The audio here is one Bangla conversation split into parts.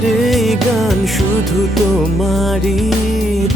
আমার গান শুধু তোমারই।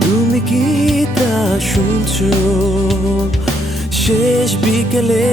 তুমি কি তা শুনছো? শেষ বিকেলে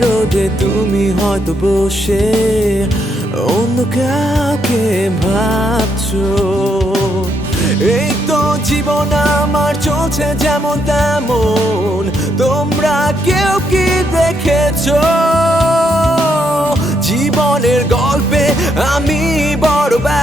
রোদে তুমি হয়তো বসে অন্য কাউকে ভাবছ। এই তো জীবন আমার চলছে যেমন তেমন। তোমরা কেউ কি দেখেছ? জীবনের গল্পে আমি বড়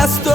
ব্যস্ত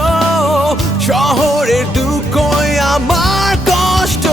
শহরের দুঃখই আমার কষ্ট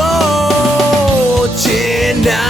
চেনা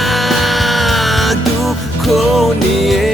দুঃখ নিয়ে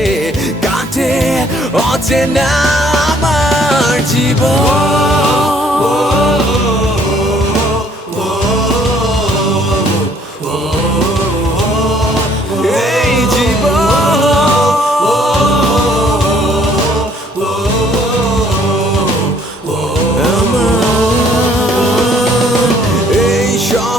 কাটে অচেনা আমার জীবন।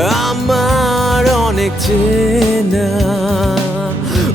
আমার অনেক চেনা।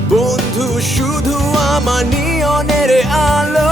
বন্ধু শুধু আমার নিয়নের আলো।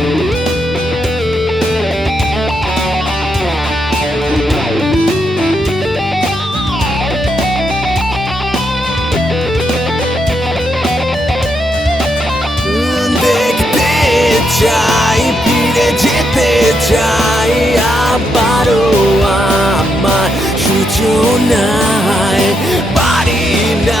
tonight, body now.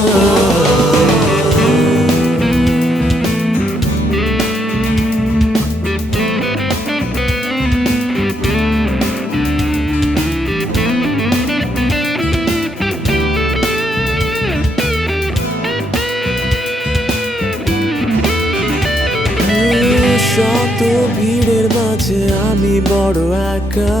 শত ভিড়ের মাঝে আমি বড় একা।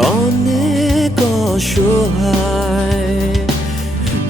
অনেক অসহায়।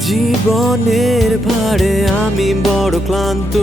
জীবনের ভারে আমি বড় ক্লান্ত।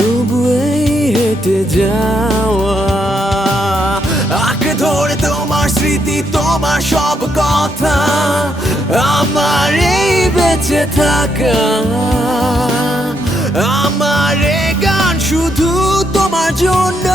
তবু এই হেঁটে যাওয়া। আঁকড়ে ধরে তোমার স্মৃতি, তোমার সব কথা। আমার এই বেঁচে থাকা। আমার গান শুধু তোমার জন্য।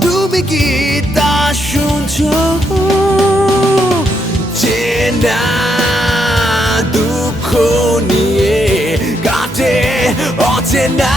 তুমি কি তা শুনছ? চেনা দুঃখ নিয়ে কাটে অচেনা